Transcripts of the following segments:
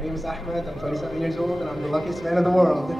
My name is Ahmed. I'm 27 years old, and I'm the luckiest man in the world.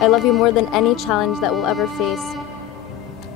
I love you more than any challenge that we'll ever face.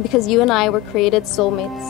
Because you and I were created soulmates.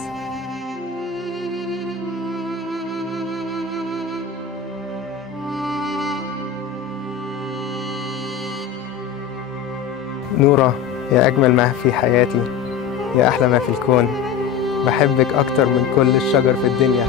نورة يا أجمل ما في حياتي يا أحلى ما في الكون بحبك أكتر من كل الشجر في الدنيا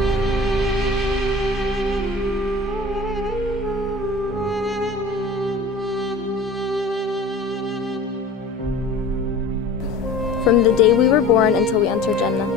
From the day we were born until we enter Jannah.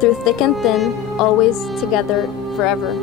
Through thick and thin, always together, forever.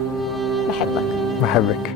بحبك. بحبك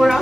Nora,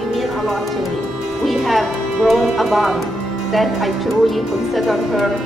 you mean a lot to me. We have grown a bond that I truly consider her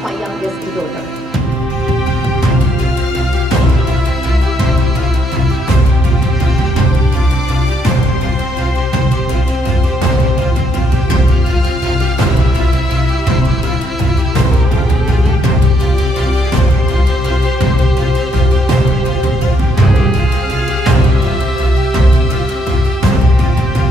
my youngest daughter.